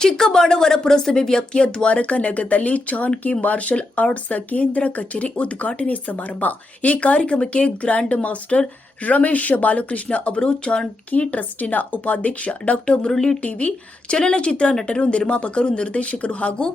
ಚಿಕ್ಕಬಾಣವರ ಪುರಸಭೆ ವ್ಯಾಪ್ತಿಯ ದ್ವಾರಕಾ ನಗರದಲ್ಲಿ ಚಾನ್ಕಿ ಮಾರ್ಷಲ್ ಆರ್ಟ್ಸ್ ಕೇಂದ್ರ ಕಚೇರಿ ಉದ್ಘಾಟನೆ ಸಮಾರಂಭ. ಈ ಕಾರ್ಯಕ್ರಮಕ್ಕೆ ಗ್ರ್ಯಾಂಡ್ ಮಾಸ್ಟರ್ ರಮೇಶ್ ಬಾಲಕೃಷ್ಣ ಅವರು ಚಾನ್ಕಿ ಟ್ರಸ್ಟಿನ ಉಪಾಧ್ಯಕ್ಷ ಡಾಕ್ಟರ್ ಮುರಳಿ ಟಿವಿ, ಚಲನಚಿತ್ರ ನಟರು, ನಿರ್ಮಾಪಕರು, ನಿರ್ದೇಶಕರು ಹಾಗೂ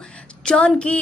ಚಾನ್ಕಿ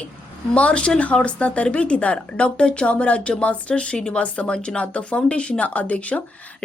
ಮಾರ್ಷಲ್ ಆರ್ಟ್ಸ್ನ ತರಬೇತಿದಾರ ಡಾಕ್ಟರ್ ಚಾಮರಾಜ ಮಾಸ್ಟರ್ ಶ್ರೀನಿವಾಸ ಮಂಜುನಾಥ ಫೌಂಡೇಶನ್ನ ಅಧ್ಯಕ್ಷ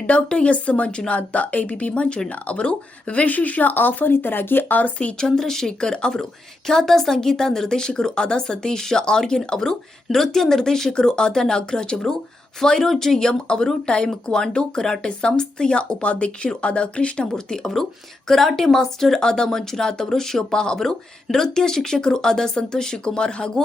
ಡಾಕ್ಟರ್ ಎಸ್ ಮಂಜುನಾಥ ಎಬಿಬಿ ಮಂಜಣ್ಣ ಅವರು, ವಿಶೇಷ ಆಹ್ವಾನಿತರಾಗಿ ಆರ್ಸಿ ಚಂದ್ರಶೇಖರ್ ಅವರು, ಖ್ಯಾತ ಸಂಗೀತ ನಿರ್ದೇಶಕರು ಆದ ಸತೀಶ್ ಆರ್ಯನ್ ಅವರು, ನೃತ್ಯ ನಿರ್ದೇಶಕರು ಆದ ನಾಗರಾಜ್ ಅವರು, ಫೈರೋಜ್ ಎಂ ಅವರು, ಟೈಮ್ ಕ್ವಾಂಡೋ ಕರಾಟೆ ಸಂಸ್ಥೆಯ ಉಪಾಧ್ಯಕ್ಷರು ಆದ ಕೃಷ್ಣಮೂರ್ತಿ ಅವರು, ಕರಾಟೆ ಮಾಸ್ಟರ್ ಆದ ಮಂಜುನಾಥ್ ಅವರು ಶಿವಪಾ ಅವರು, ನೃತ್ಯ ಶಿಕ್ಷಕರು ಆದ ಸಂತೋಷ್ ಕುಮಾರ್ ಹಾಗೂ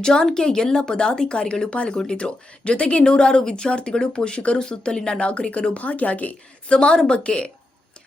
ಜಾನ್ ಕೆ ಎಲ್ಲ ಪದಾಧಿಕಾರಿಗಳು ಪಾಲ್ಗೊಂಡಿದ್ರು. ಜೊತೆಗೆ ನೂರಾರು ವಿದ್ಯಾರ್ಥಿಗಳು ಪೋಷಕರು ಸುತ್ತಲಿನ ನಾಗರಿಕರು ಭಾಗಿಯಾಗಿ ಸಮಾರಂಭಕ್ಕೆ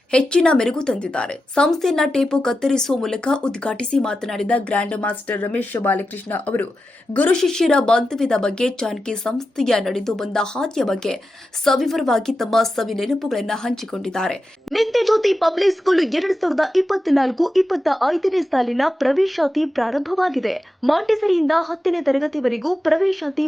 ಹೆಚ್ಚಿನ ಮೆರುಗು ತಂದಿದ್ದಾರೆ. ಸಂಸ್ಥೆಯನ್ನ ಟೇಪು ಕತ್ತರಿಸುವ ಮೂಲಕ ಉದ್ಘಾಟಿಸಿ ಮಾತನಾಡಿದ ಗ್ರ್ಯಾಂಡ್ ಮಾಸ್ಟರ್ ರಮೇಶ್ ಬಾಲಕೃಷ್ಣ ಅವರು, ಗುರು ಶಿಷ್ಯರ ಬಾಂಧವ್ಯದ ಬಗ್ಗೆ ಚಾನ್ಕಿ ಸಂಸ್ಥೆಯ ನಡೆದು ಬಂದ ಹಾದಿಯ ಬಗ್ಗೆ ಸವಿವರವಾಗಿ ತಮ್ಮ ಸವಿ ನೆನಪುಗಳನ್ನು ಹಂಚಿಕೊಂಡಿದ್ದಾರೆ. ನಿತ್ಯ ಜ್ಯೋತಿ ಪಬ್ಲಿಕ್ ಸ್ಕೂಲ್ ಎರಡ್ ಸಾವಿರದ ಇಪ್ಪತ್ನಾಲ್ಕು ಇಪ್ಪತ್ತ ಐದನೇ ಸಾಲಿನ ಪ್ರವೇಶಾತಿ ಪ್ರಾರಂಭವಾಗಿದೆ. ಮಾಂಡಿಸರಿಯಿಂದ ಹತ್ತನೇ ತರಗತಿವರೆಗೂ ಪ್ರವೇಶಾತಿ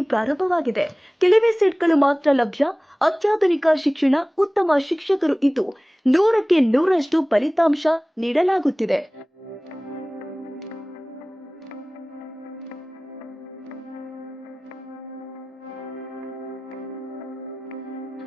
ಪ್ರಾರಂಭವಾಗಿದೆ. ಕೆಲವೇ ಸೀಟ್ಗಳು ಮಾತ್ರ ಲಭ್ಯ. ಅತ್ಯಾಧುನಿಕ ಶಿಕ್ಷಣ ಉತ್ತಮ ಶಿಕ್ಷಕರು ಇದ್ದು ನೂರಕ್ಕೆ ನೂರಷ್ಟು ಫಲಿತಾಂಶ ನೀಡಲಾಗುತ್ತಿದೆ.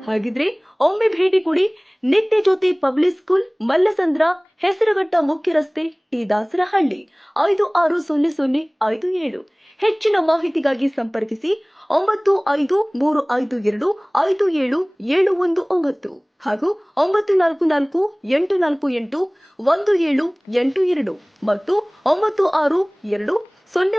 ಹಾಗಿದ್ರೆ ಒಮ್ಮೆ ಭೇಟಿ ಕೊಡಿ ನಿತ್ಯ ಜ್ಯೋತಿ ಪಬ್ಲಿಕ್ ಸ್ಕೂಲ್ ಮಲ್ಲಸಂದ್ರ ಹೆಸರುಘಟ್ಟ ಮುಖ್ಯ ರಸ್ತೆ ಟಿ ದಾಸರಹಳ್ಳಿ. ಐದು ಆರು ಸೊನ್ನೆ ಸೊನ್ನೆ ಐದು ಏಳು. ಹೆಚ್ಚಿನ ಮಾಹಿತಿಗಾಗಿ ಸಂಪರ್ಕಿಸಿ ಒಂಬತ್ತು ಐದು ಮೂರು ಐದು ಎರಡು ಐದು ಏಳು ಏಳು ಒಂದು ಒಂಬತ್ತು ಹಾಗೂ ಒಂಬತ್ತು ನಾಲ್ಕು ನಾಲ್ಕು ಎಂಟು ನಾಲ್ಕು ಎಂಟು ಒಂದು ಏಳು ಎಂಟು ಎರಡು ಮತ್ತು ಒಂಬತ್ತು ಆರು ಎರಡು ಸೊನ್ನೆ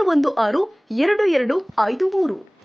ಒಂದು ಆರು ಎರಡು ಎರಡು ಐದು ಮೂರು.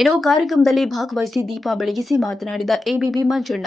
ಇನ್ನು ಕಾರ್ಯಕ್ರಮದಲ್ಲಿ ಭಾಗವಹಿಸಿ ದೀಪ ಬೆಳಗಿಸಿ ಮಾತನಾಡಿದ ಎಬಿಬಿ ಮಂಜಣ್ಣ,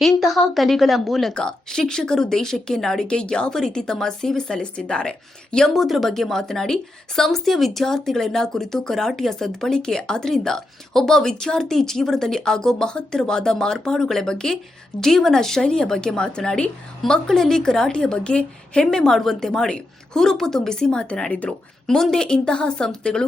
ಇಂತಹ ಕಲೆಗಳ ಮೂಲಕ ಶಿಕ್ಷಕರು ದೇಶಕ್ಕೆ ನಾಡಿಗೆ ಯಾವ ರೀತಿ ತಮ್ಮ ಸೇವೆ ಸಲ್ಲಿಸುತ್ತಿದ್ದಾರೆ ಎಂಬುದರ ಬಗ್ಗೆ ಮಾತನಾಡಿ ಸಂಸ್ಥೆಯ ವಿದ್ಯಾರ್ಥಿಗಳನ್ನ ಕುರಿತು ಕರಾಟೆಯ ಸದ್ಬಳಕೆ ಅದರಿಂದ ಒಬ್ಬ ವಿದ್ಯಾರ್ಥಿ ಜೀವನದಲ್ಲಿ ಆಗೋ ಮಹತ್ತರವಾದ ಮಾರ್ಪಾಡುಗಳ ಬಗ್ಗೆ, ಜೀವನ ಶೈಲಿಯ ಬಗ್ಗೆ ಮಾತನಾಡಿ, ಮಕ್ಕಳಲ್ಲಿ ಕರಾಟೆಯ ಬಗ್ಗೆ ಹೆಮ್ಮೆ ಮಾಡುವಂತೆ ಮಾಡಿ ಹುರುಪು ತುಂಬಿಸಿ ಮಾತನಾಡಿದರು. ಮುಂದೆ ಇಂತಹ ಸಂಸ್ಥೆಗಳು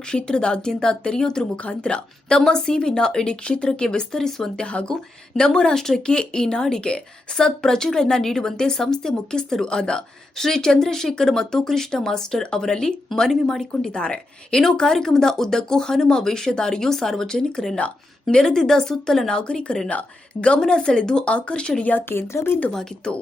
ಕ್ಷೇತ್ರದಾದ್ಯಂತ ತೆರೆಯೋದ್ರ ಮುಖಾಂತರ ತಮ್ಮ ಸೇವೆಯನ್ನ ಇಡೀ ಕ್ಷೇತ್ರಕ್ಕೆ ವಿಸ್ತರಿಸುವಂತೆ ಹಾಗೂ ನಮ್ಮ ರಾಷ್ಟ್ರಕ್ಕೆ ಈ ನಾಡಿಗೆ ಸತ್ ಪ್ರಜೆಗಳನ್ನು ನೀಡುವಂತೆ ಸಂಸ್ಥೆ ಮುಖ್ಯಸ್ಥರು ಆದ ಶ್ರೀ ಚಂದ್ರಶೇಖರ್ ಮತ್ತು ಕೃಷ್ಣ ಮಾಸ್ಟರ್ ಅವರಲ್ಲಿ ಮನವಿ ಮಾಡಿಕೊಂಡಿದ್ದಾರೆ. ಇನ್ನು ಕಾರ್ಯಕ್ರಮದ ಉದ್ದಕ್ಕೂ ಹನುಮ ವೇಷಧಾರಿಯು ಸಾರ್ವಜನಿಕರನ್ನ, ನೆರೆದಿದ್ದ ಸುತ್ತಲ ನಾಗರಿಕರನ್ನ ಗಮನ ಸೆಳೆದು ಆಕರ್ಷಣೆಯ ಕೇಂದ್ರ ಬಿಂದುವಾಗಿತ್ತು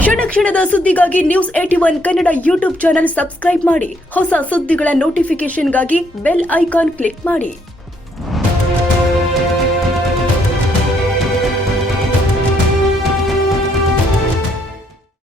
ಕ್ಷಣ ಕ್ಷಣದ ಸುದ್ದಿಗಾಗಿ news eighty one Kannada YouTube channel subscribe ಮಾಡಿ. ಹೊಸ ಸುದ್ದಿಗಳ ನೋಟಿಫಿಕೇಶನ್ಗಾಗಿ ಬೆಲ್ ಐಕಾನ್ ಕ್ಲಿಕ್ ಮಾಡಿ.